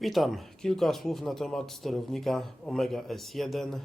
Witam. Kilka słów na temat sterownika Omega S1,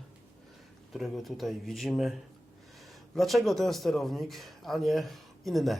którego tutaj widzimy. Dlaczego ten sterownik, a nie inne?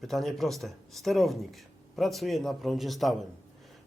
Pytanie proste. Sterownik pracuje na prądzie stałym.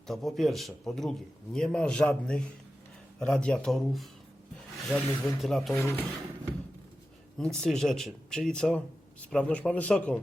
To po pierwsze. Po drugie, nie ma żadnych radiatorów, żadnych wentylatorów, nic z tych rzeczy. Czyli co? Sprawność ma wysoką.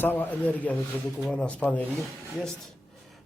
Cała energia wyprodukowana z paneli jest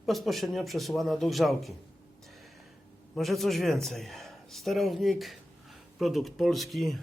bezpośrednio przesyłana do grzałki. Może coś więcej. Sterownik, produkt polski,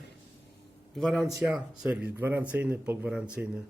gwarancja, serwis gwarancyjny, pogwarancyjny.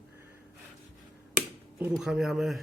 Uruchamiamy.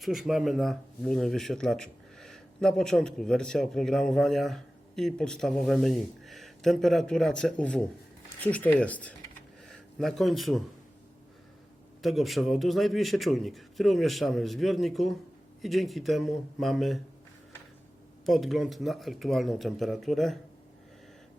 Cóż mamy na głównym wyświetlaczu? Na początku wersja oprogramowania i podstawowe menu. Temperatura CUW. Cóż to jest? Na końcu tego przewodu znajduje się czujnik, który umieszczamy w zbiorniku i dzięki temu mamy podgląd na aktualną temperaturę.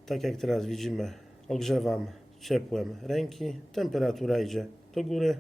Tak jak teraz widzimy, ogrzewam ciepłem ręki, temperatura idzie do góry,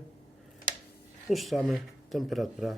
puszczamy, temperatura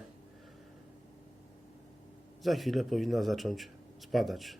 za chwilę powinna zacząć spadać.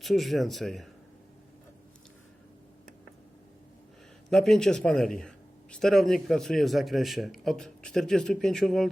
Cóż więcej? Napięcie z paneli. Sterownik pracuje w zakresie od 45 V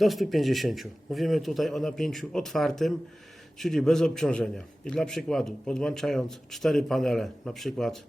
do 150. Mówimy tutaj o napięciu otwartym, czyli bez obciążenia. I dla przykładu, podłączając cztery panele, na przykład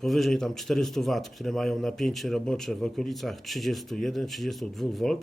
powyżej tam 400 W, które mają napięcie robocze w okolicach 31-32 V,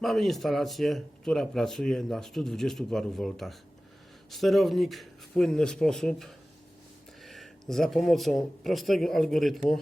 mamy instalację, która pracuje na 120 paru V. Sterownik w płynny sposób za pomocą prostego algorytmu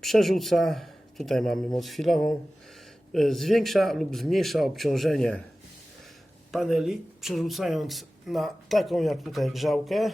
przerzuca, tutaj mamy moc chwilową, zwiększa lub zmniejsza obciążenie paneli, przerzucając na taką jak tutaj grzałkę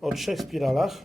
o trzech spiralach.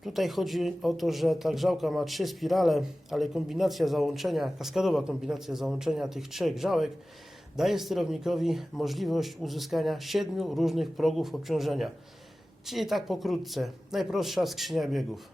Tutaj chodzi o to, że ta grzałka ma trzy spirale, ale kombinacja załączenia, kaskadowa kombinacja załączenia tych trzech grzałek daje sterownikowi możliwość uzyskania siedmiu różnych progów obciążenia. Czyli tak pokrótce, najprostsza skrzynia biegów.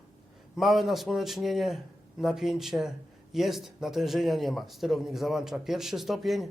Małe nasłonecznienie, napięcie jest, natężenia nie ma. Sterownik załącza pierwszy stopień,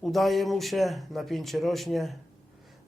udaje mu się, napięcie rośnie,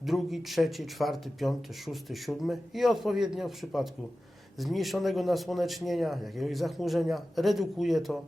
drugi, trzeci, czwarty, piąty, szósty, siódmy i odpowiednio w przypadku zmniejszonego nasłonecznienia, jakiegoś zachmurzenia, redukuje to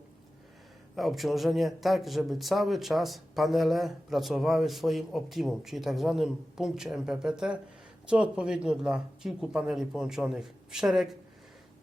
obciążenie tak, żeby cały czas panele pracowały w swoim optimum, czyli tak zwanym punkcie MPPT, co odpowiednio dla kilku paneli połączonych w szereg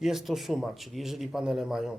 jest to suma, czyli jeżeli panele mają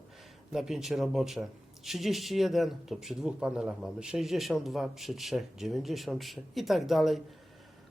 napięcie robocze 31, to przy dwóch panelach mamy 62, przy trzech 93 i tak dalej,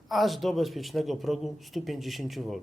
aż do bezpiecznego progu 150 V.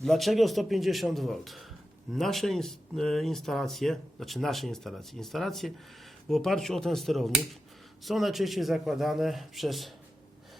Dlaczego 150 V? Nasze e, instalacje, znaczy nasze instalacje, instalacje w oparciu o ten sterownik są najczęściej zakładane przez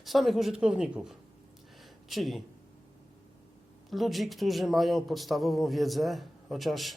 samych użytkowników, czyli ludzi, którzy mają podstawową wiedzę, chociaż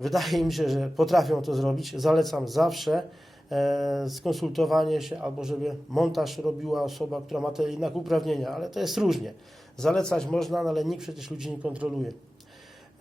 wydaje mi się, że potrafią to zrobić. Zalecam zawsze e, skonsultowanie się, albo żeby montaż robiła osoba, która ma te jednak uprawnienia, ale to jest różnie. Zalecać można, no ale nikt przecież ludzi nie kontroluje.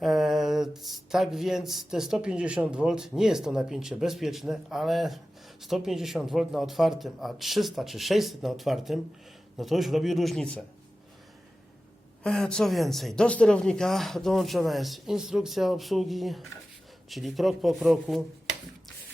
E, tak więc te 150 V nie jest to napięcie bezpieczne, ale 150 V na otwartym, a 300 czy 600 na otwartym, no to już robi różnicę. E, Co więcej, do sterownika dołączona jest instrukcja obsługi, czyli krok po kroku,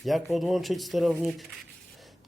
jak podłączyć sterownik,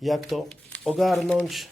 jak to ogarnąć.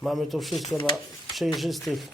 Mamy to wszystko na przejrzystych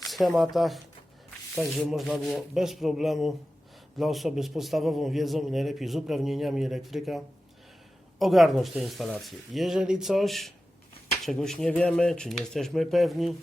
schematach, tak żeby można było bez problemu dla osoby z podstawową wiedzą i najlepiej z uprawnieniami elektryka ogarnąć tę instalację. Jeżeli coś, czegoś nie wiemy, czy nie jesteśmy pewni,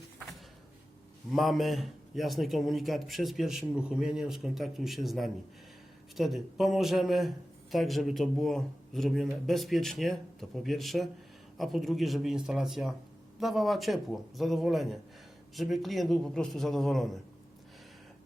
mamy jasny komunikat przez pierwszym uruchomieniem, skontaktuj się z nami. Wtedy pomożemy, tak żeby to było zrobione bezpiecznie, to po pierwsze, a po drugie, żeby instalacja dawała ciepło, zadowolenie, żeby klient był po prostu zadowolony.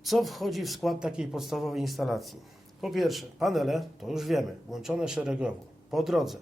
Co wchodzi w skład takiej podstawowej instalacji? Po pierwsze, panele, to już wiemy, łączone szeregowo. Po drodze,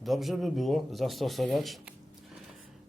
dobrze by było zastosować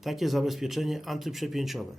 takie zabezpieczenie antyprzepięciowe.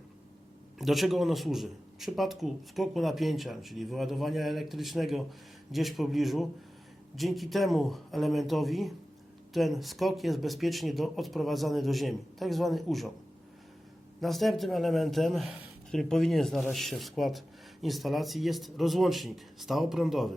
Do czego ono służy? W przypadku skoku napięcia, czyli wyładowania elektrycznego gdzieś w pobliżu, dzięki temu elementowi ten skok jest bezpiecznie do, odprowadzany do ziemi, tak zwany uziom. Następnym elementem, który powinien znaleźć się w skład instalacji jest rozłącznik stałoprądowy.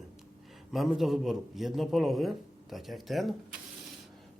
Mamy do wyboru jednopolowy, tak jak ten,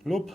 lub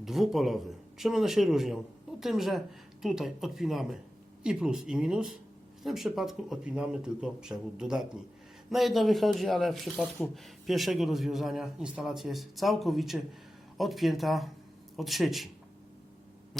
dwupolowy. Czym one się różnią? No tym, że tutaj odpinamy i plus i minus, w tym przypadku odpinamy tylko przewód dodatni. Na jedno wychodzi, ale w przypadku pierwszego rozwiązania instalacja jest całkowicie odpięta od sieci.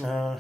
E,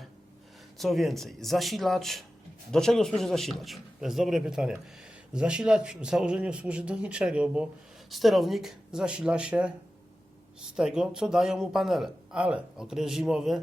Co więcej, zasilacz. Do czego służy zasilacz? To jest dobre pytanie. Zasilacz w założeniu służy do niczego, bo sterownik zasila się z tego, co dają mu panele. Ale okres zimowy,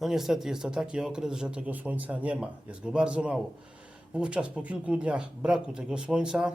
no niestety jest to taki okres, że tego słońca nie ma. Jest go bardzo mało. Wówczas po kilku dniach braku tego słońca,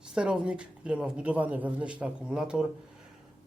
sterownik, który ma wbudowany wewnętrzny akumulator,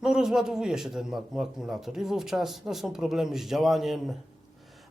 no rozładowuje się ten akumulator i wówczas no, są problemy z działaniem,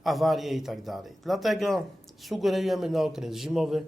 awarie i tak dalej. Dlatego sugerujemy na okres zimowy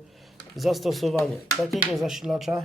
zastosowanie takiego zasilacza,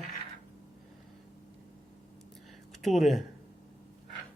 który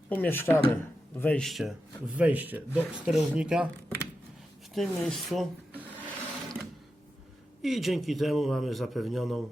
umieszczamy wejście, wejście do sterownika w tym miejscu i dzięki temu mamy zapewnioną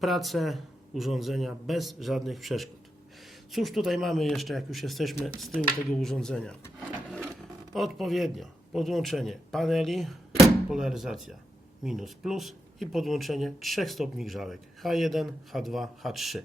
pracę urządzenia bez żadnych przeszkód. Cóż tutaj mamy jeszcze, jak już jesteśmy z tyłu tego urządzenia? Odpowiednio podłączenie paneli, polaryzacja minus plus i podłączenie trzech stopni grzałek H1, H2, H3.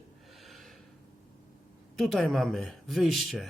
Tutaj mamy wyjście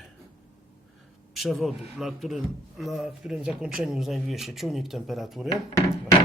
przewodu, na którym, na którym zakończeniu znajduje się czujnik temperatury.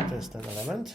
To jest ten element,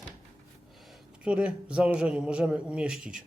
który w założeniu możemy umieścić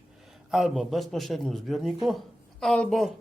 albo bezpośrednio w zbiorniku, albo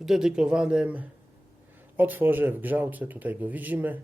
w dedykowanym otworze w grzałce, tutaj go widzimy,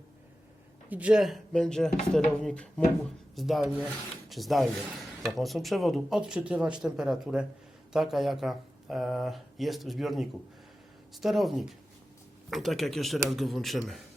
gdzie będzie sterownik mógł zdalnie, czy zdalnie, za pomocą przewodu odczytywać temperaturę taka, jaka e, jest w zbiorniku. Sterownik, tak jak jeszcze raz go włączymy.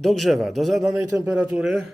Dogrzewa do zadanej temperatury,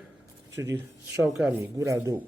czyli strzałkami góra-dół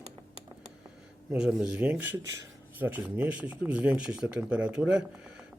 możemy zwiększyć, znaczy zmniejszyć lub zwiększyć tę temperaturę.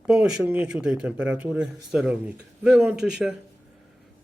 Po osiągnięciu tej temperatury sterownik wyłączy się,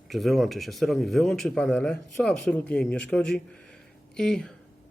czy wyłączy się, sterownik wyłączy panele, co absolutnie im nie szkodzi. I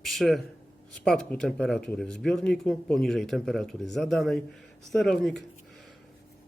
przy spadku temperatury w zbiorniku poniżej temperatury zadanej sterownik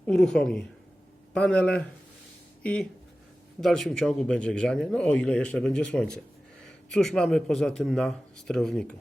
uruchomi panele i w dalszym ciągu będzie grzanie, no o ile jeszcze będzie słońce. Cóż mamy poza tym na sterowniku?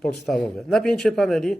Podstawowe napięcie paneli,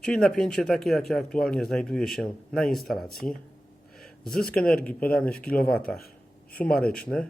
czyli napięcie takie, jakie aktualnie znajduje się na instalacji. Zysk energii podany w kilowatach sumaryczny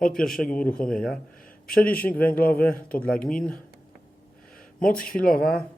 od pierwszego uruchomienia. Przelicznik węglowy to dla gmin. Moc chwilowa,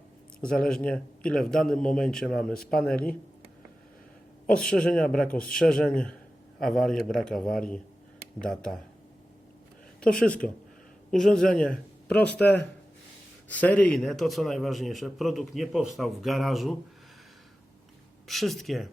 zależnie ile w danym momencie mamy z paneli. Ostrzeżenia, brak ostrzeżeń, awarie, brak awarii, data. To wszystko. Urządzenie proste, seryjne, to co najważniejsze. Produkt nie powstał w garażu. Wszystkie,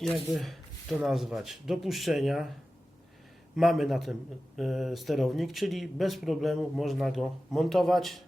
jakby to nazwać, dopuszczenia mamy na tym e, sterownik, czyli bez problemu można go montować.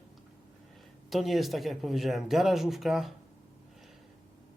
To nie jest, tak jak powiedziałem, garażówka.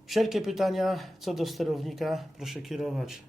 Wszelkie pytania co do sterownika proszę kierować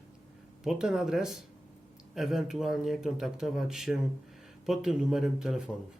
pod ten adres, ewentualnie kontaktować się pod tym numerem telefonów.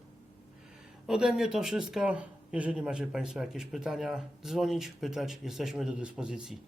Ode mnie to wszystko. Jeżeli macie Państwo jakieś pytania, dzwonić, pytać, jesteśmy do dyspozycji.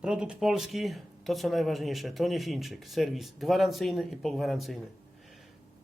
Produkt polski, to co najważniejsze, to nie Chińczyk. Serwis gwarancyjny i pogwarancyjny.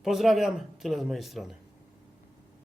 Pozdrawiam, tyle z mojej strony.